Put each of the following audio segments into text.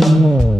Oh.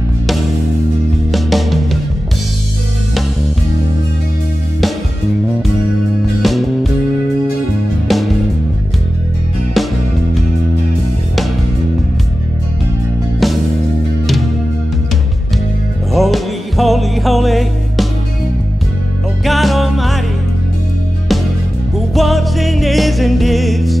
wants is and is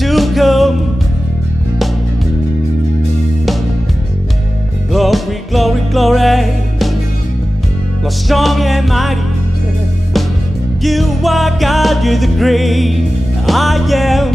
to come. Glory, glory, glory. Lord, strong and mighty. You are God, you're the great I am.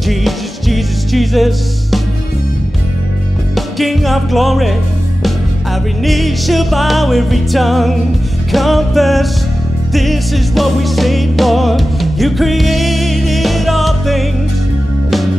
Jesus, Jesus, Jesus, King of glory. Every knee shall bow, every tongue confess. This is what we say, Lord. You created all things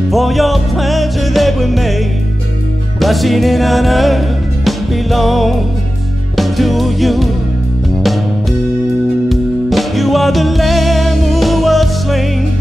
for your pleasure they were made. Blessing and honor belongs to you. You are the Lamb who was slain,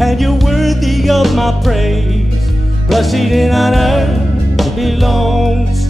and you're worthy of my praise. Blessing and honor belongs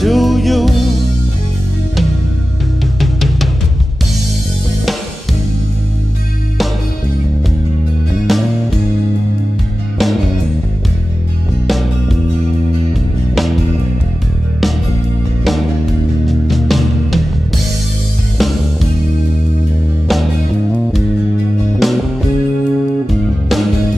to you.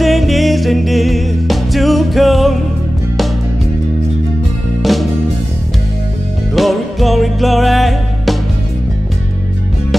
And is and is to come. Glory, glory, glory,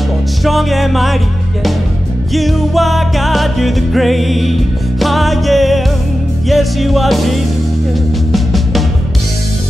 Lord strong and mighty, yeah. You are God, you're the great I am. Yes, you are Jesus.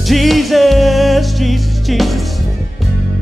Jesus, Jesus, Jesus.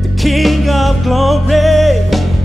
The King of glory.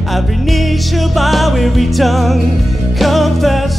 Every knee shall bow, every tongue confess.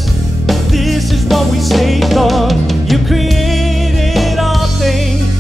Lord. You created all things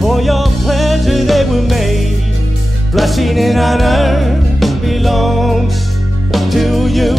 for your pleasure they were made. Blessing and honor belongs to you.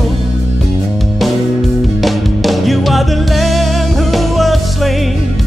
You are the Lamb who was slain.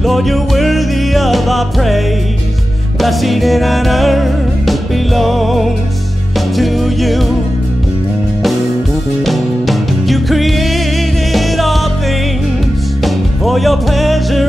Lord, you're worthy of our praise. Blessing and honor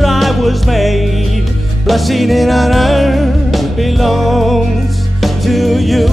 I was made. Blessing and honor belongs to you.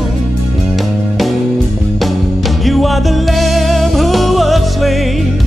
You are the Lamb who was slain,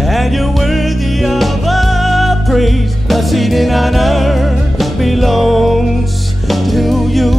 and you're worthy of our praise. Blessing and honor belongs to you.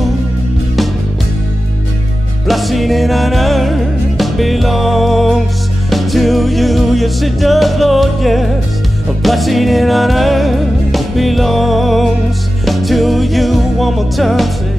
Blessing and honor belongs to you. Yes, it does, Lord, yes. A blessing and honor belongs to you. One more time, say,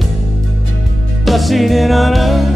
blessing and honor